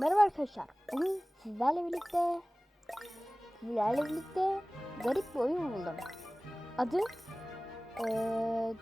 Merhaba arkadaşlar. Bugün sizlerle birlikte sizlerle birlikte garip bir oyun buldum. Adı eee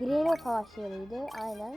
Braille Savaşları'ydı. Aynen.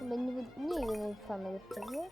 Beni bu- niye Yunanistan'da gösteriyor?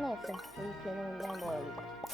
Neyse. Bu arada.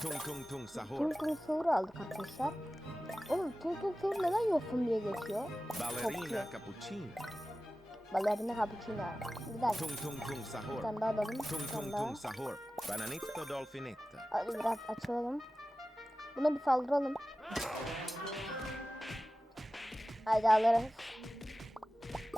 Tung tung tung sahur. Tung Tung Sahur'u aldık arkadaşlar. Oğlum Tung Tung Sahur neden yosun diye geçiyor? Ballerina cappuccina. Ballerina Cappuccino. Güzel. Tung tung tung Bir sahur. tane daha alalım. Bir Tung tung tung sahur. Bananetto dolfinetta. Hadi biraz açalım. Buna bir saldıralım. Haydi alırız.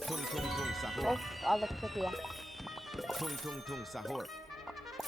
Tung tung tung sahur. Of aldık çok iyi. Tung tung tung sahur.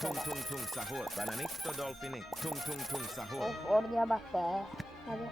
Tung tung tung sahur. Bananetto dolfinetta. Tung tung tung sahur. Of orduya bak be. Hadi.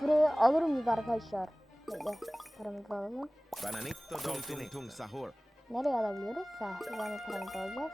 Şurayı alır mıyız arkadaşlar? Böyle paramızı alalım. Bananetto dolfinetta. Tung sahur. Nereye alabiliyoruz? Ha, tane paramızı alacağız.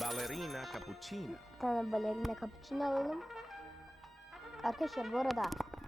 Ballerina cappuccina. Bir tane balerina cappuccino alalım. Arkadaşlar bu arada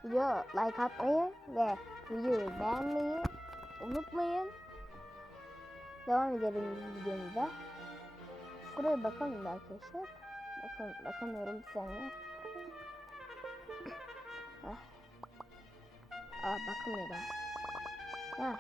video like atmayı ve videoyu beğenmeyi unutmayın. Devam edelim videomuza. Şuraya bakalım da arkadaşlar. Bakın bakamıyorum bir saniye. Heh. Aa bakamıyor Heh.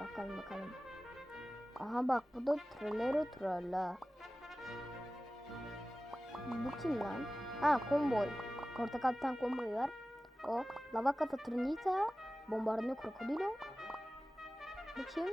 Bakalım bakalım. Aha bak bu da Trolero Trolla. Bu kim lan? Ha Comboy. Portakal'tan Comboy var. O La Vaca Saturnita. Bombardino Crocodilo. Bu kim?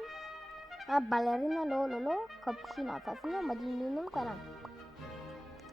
Ha Ballerina Lololo. Cappuccino Assassino. Madinunum falan.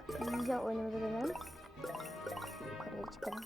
Hızlıca oyunumuza dönelim. Yukarıya çıkalım.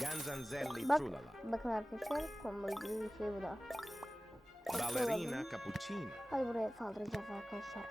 Ganzanzelli Bak. trulala. Bakın arkadaşlar Comboy gibi bir şey bu da. Ballerina cappuccina. Hadi buraya saldıracağız arkadaşlar.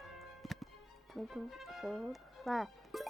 Çünkü sor. Ha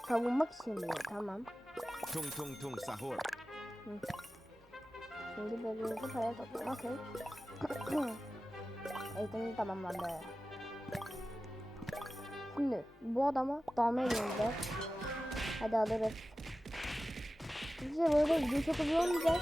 savunmak için diyor tamam. Tung tung tung sahur. Şimdi bebeğimizi paraya toplamak için eğitimimiz tamamlandı. Şimdi bu adama dalmaya deneyeceğiz. Hadi alırız. Size böyle video çok uzun olmayacak.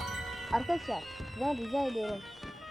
Arkadaşlar ben rica ediyorum.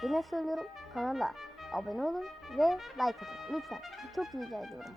Yine söylüyorum kanala abone olun ve like atın. Lütfen. Çok rica ediyorum.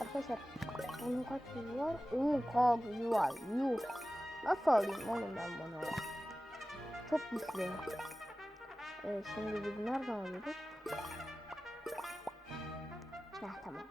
Arkadaşlar bunun kaç yüzü var? 10 k gücü var. Yuh. Nasıl alayım oğlum ben bunu? Çok güçlü. Ee, şimdi biz nereden alıyorduk? Heh tamam.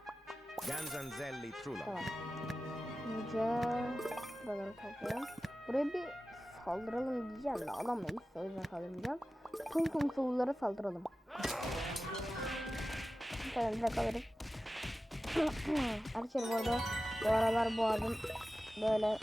Ganzanzelli trulala. Tamam. Önce buraları toplayalım. Buraya bir saldıralım diyeceğim de alamayız. O yüzden saldırmayacağım. Tüm tüm sorulara saldıralım. Bir tane direkt alırız. Arkadaşlar bu arada bu aralar boğazım böyle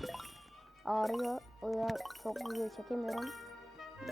ağrıyor. O yüzden çok video çekemiyorum.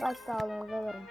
Baş sağlığınızı alırım.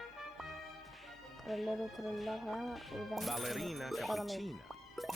Trolleri troller yüzden Ballerina cappuccina.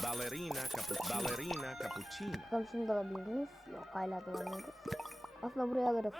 Ballerina cappuccina. Ballerina cappuccina. Bakalım şunu da alabilir miyiz? Yok hala da alamıyoruz. Aslında buraya alırız.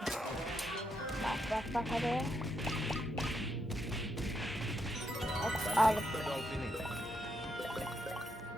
Bak bak bak hadi. Hop, dolfinetta.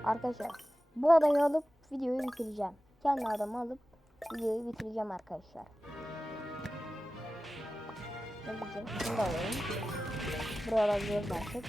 Arkadaşlar bu adayı alıp videoyu bitireceğim. Kendi adamı alıp videoyu bitireceğim arkadaşlar. Ne diyeceğim? Şunu da alalım. Buraya alabiliyoruz artık.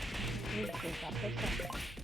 Büyük arkadaşlar.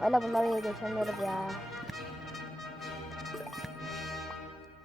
Valla bunları geçemiyoruz ya.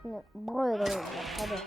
Şimdi buraya da yapacağız. Hadi.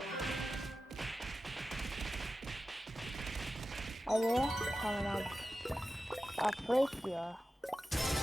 Hadi. Tamam abi. Upgrade diyor.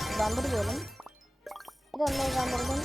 Hızlandır diyelim. Bir tane hızlandırdım.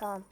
Tamam.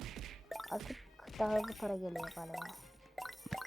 Artık daha hızlı para geliyor galiba.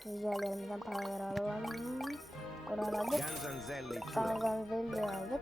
Ricaelerimizden paraları alalım. Oradan aldık. Ganzel'i aldık.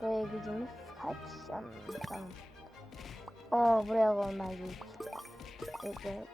Buraya gücümüz kaç? Hmm, Tamam. Oo buraya olmaz ilk. Bekle.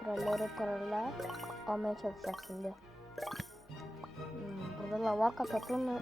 Trolleri troller almaya çalışacak şimdi. Hmm, burada Lavaka Saturnu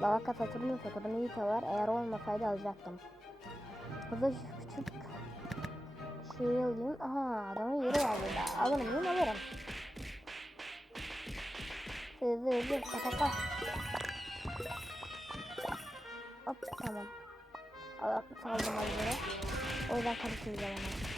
Lavaka Saturnu Saturnita var. Eğer olmasaydı alacaktım. Burada şu küçük şeyi alayım. Aha adamın yeri var burada. Alırım değil mi? Alırım. Hızlı hızlı patata. Al- Saldım hazıra. O yüzden karıştıracağım onu.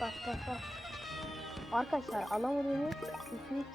Bas bas bas. Arkadaşlar alamadığımız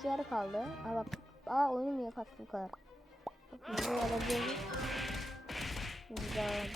2-3 yer kaldı. Aa bak. Aa oyunu niye kastı bu kadar? Bakın burayı alabiliyoruz. Güzel.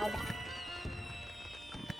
Hadi.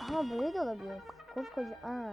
Aha burayı da alabiliyoruz. Koskoca. Aa.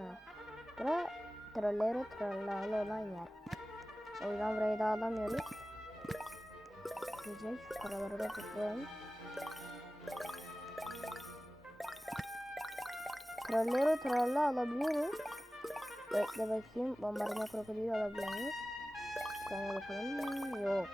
Bura trollero trollalı olan yer. O yüzden burayı da alamıyoruz. Güzel şu paraları da toplayalım. Trollero trolla alabiliyoruz. Bekle bakayım. Bombardıman krokodili alabiliyor muyuz? Sana bakalım. Yok.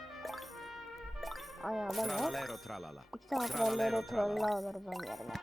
Aynen alamıyoruz. Tralalero tralala. İki tane Tralalero trollero trolla alırız onun yerine.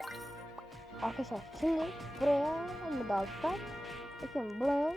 Arkadaşlar şimdi buraya mı dalsak? Bakın buranın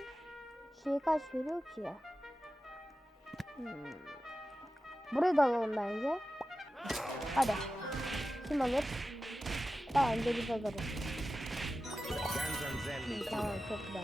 şeyi kaç veriyor ki? Hmm. Burayı da alalım bence. Hadi. Kim alır? Bence biz alırız. Tamam çok güzel.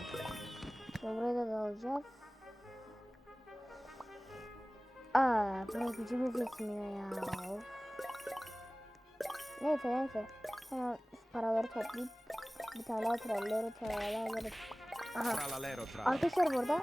Şimdi buraya da alacağız. Aa, buraya gücümüz yetmiyor ya. Neyse neyse. Hemen paraları toplayıp bir tane daha tralleri tralleri alırız. Aha. Arkadaşlar burada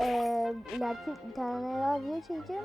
eee ileriki bir tane daha video çekeceğim.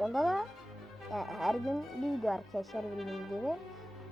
Onda da yani her gün bir video arkadaşlar bildiğiniz gibi.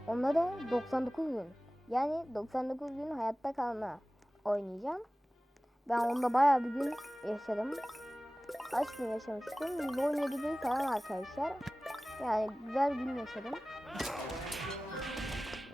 Onda da 99 gün. Yani 99 gün hayatta kalma oynayacağım. Ben onda bayağı bir gün yaşadım. Kaç gün yaşamıştım? 117 gün falan arkadaşlar. Yani güzel gün yaşadım.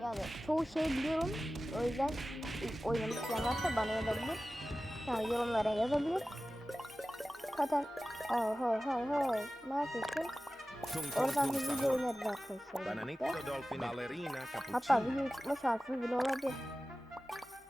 Yani çoğu şey biliyorum. O yüzden ilk oynamak isteyen varsa bana yazabilir. Yani yorumlara yazabilir. Zaten oh ho ho ho ne yapıyorsun? Oradan tung bir video sahur. oynarız arkadaşlar. ballerina Hatta video çıkma şansımız bile olabilir.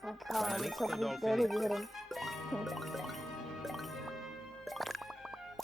Bak abi Bananetto çok büyük böyle diyorum.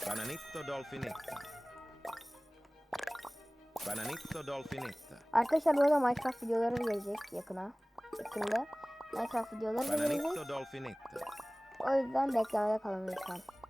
Bananetto dolfinetta. Bananetto dolfinetta. Arkadaşlar burada Minecraft videoları gelecek yakına. Yakında. Minecraft videoları da gelecek. Bananetto dolfinetta. O yüzden beklemede kalın lütfen.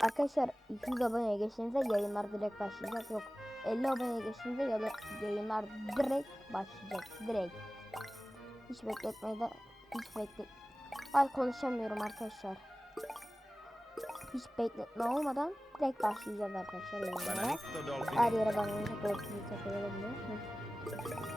Arkadaşlar 200 aboneye geçtiğinizde yayınlar direkt başlayacak. Yok 50 aboneye geçtiğinizde ya da yayınlar direkt başlayacak. Direkt. Hiç bekletmeden hiç bekle. Ay konuşamıyorum arkadaşlar. Hiç bekletme olmadan direkt başlayacağız arkadaşlar yayınlara. Her yere bana yeni takılabilir takılabilir.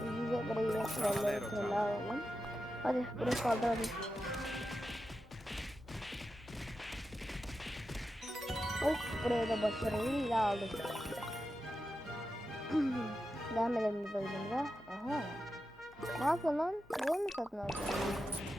Yüzüce burayı da sırayla sırayla alalım. Hadi buraya saldıralım. Of buraya da başarıyla aldık. Devam edelim biz oyunumuza. Aha. Ne yapıyorsun lan? Buraya mı satın aldın?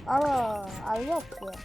Aa, alacağız ki.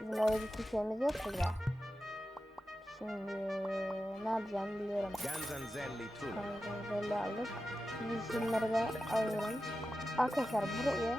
Bizim öyle bir şeyimiz yok burada. Şimdi ne yapacağımı biliyorum. Ganzanzelli aldık. Şimdi şunları da alıyorum. Arkadaşlar burayı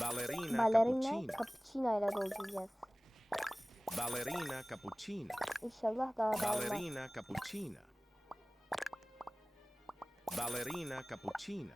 Ballerina cappuccina. cappuccino ile dolduracağız. Ballerina cappuccina. İnşallah daha da olmaz. Ballerina cappuccina. Ballerina cappuccina.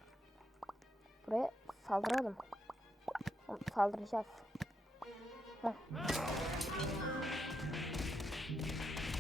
Buraya saldıralım. Tamam, Saldıracağız. Heh.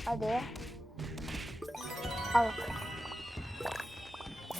Hadi. Al.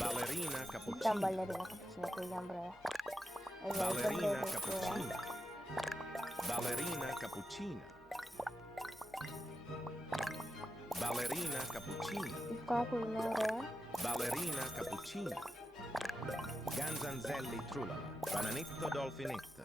Ballerina Ben cappuccina. koyacağım buraya. Ballerina buraya koyacağım. cappuccina. Ballerina cappuccina. Ballerina cappuccina. Üstten koyacağım oraya. Ballerina cappuccina. Ganzanzelli trulala. Bananetto dolfinetta.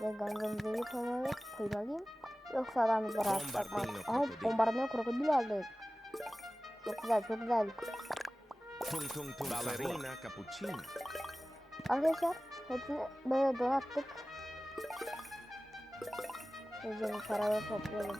Ve gangamızı koymalıyım. koymalıyım. Yoksa adam bize rahat bırakmaz. Bombardino Aha bombardino krokodil aldık. Çok güzel çok güzel. Tung tung tung. Ballerina cappuccina. Arkadaşlar hepsini böyle donattık. Bu paraları toplayalım.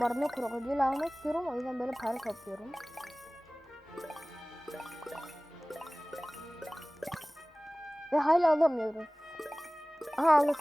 Bombardino krokodil almak istiyorum o yüzden böyle para topluyorum. Ve hala alamıyoruz. Aha aldık.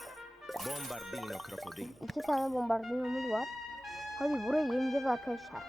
Bombardino krokodil. İki tane bombardımanımız var. Hadi burayı yeneceğiz arkadaşlar.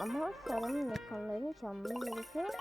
Ama sarının mekanlarını çalmamız gerekiyor.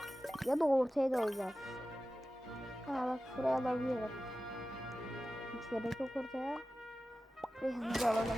Ya da ortaya da alacağız. Aa bak şuraya alabiliyorum. Hiç gerek yok ortaya. Ve hızlıca alalım.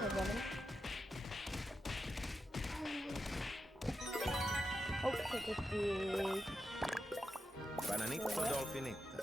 Kapatalım. Çekildik. Bananetto dolfinetta.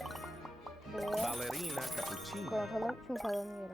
Buraya Ballerina cappuccino. koyatalım çünkü alamıyor.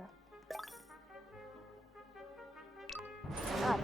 At.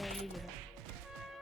Öyle gibi.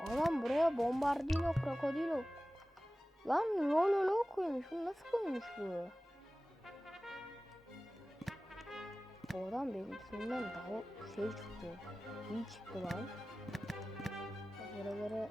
Adam buraya bombardino krokodilo. Lan lololo koymuş. Bu nasıl koymuş bu? Bu adam benimkisinden daha şey çıktı. İyi çıktı lan. Buraları.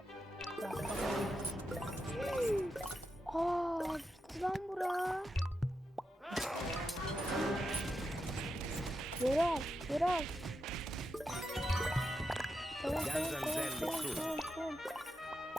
Aa, gitti lan bura. Geri al, geri al. Tamam, tamam, tamam, tamam, tamam.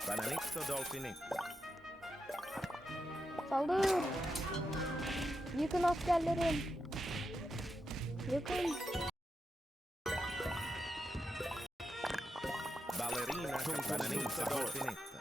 Bananetto dolfinetta. Saldır. Yıkın askerlerim. Yıkın. Ballerina Bananetto dolfinetta.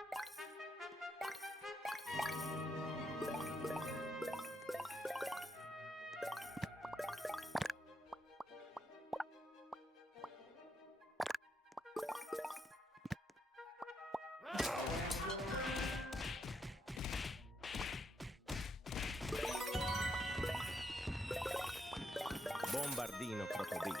Bombardino crocodilo.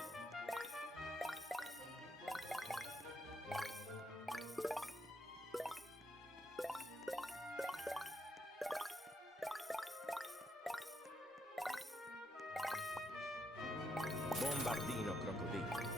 Bombardino crocodilo.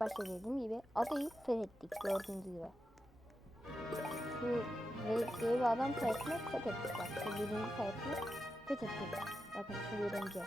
Başta dediğim gibi adayı fethettik gördüğünüz gibi. Şu ve bir adam sayesinde fethettik. Bak şu birinci sayesinde fethettik. Bakın şu birinci.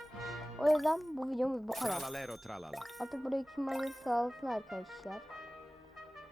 O yüzden bu videomuz bu kadar. Tralalero tralala. Artık burayı kim alır sağ olsun arkadaşlar.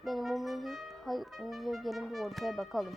Benim umudum hayır hızlıca gelin bir ortaya bakalım.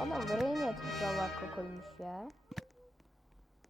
Adam buraya niye tekrar arka koymuş ya?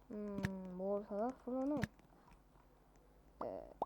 Hmm, bu ortalar fırlanır. Ee...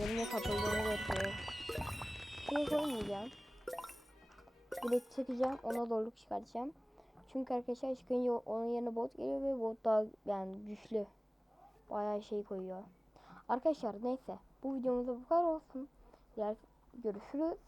Yerine katıldığını gösteriyor. Şuraya koymayacağım. Direkt çekeceğim. Ona zorluk çıkartacağım. Çünkü arkadaşlar çıkınca onun yerine bot geliyor ve bot daha yani güçlü. Bayağı şey koyuyor. Arkadaşlar neyse. Bu videomuzda bu kadar olsun. Diğer görüşürüz.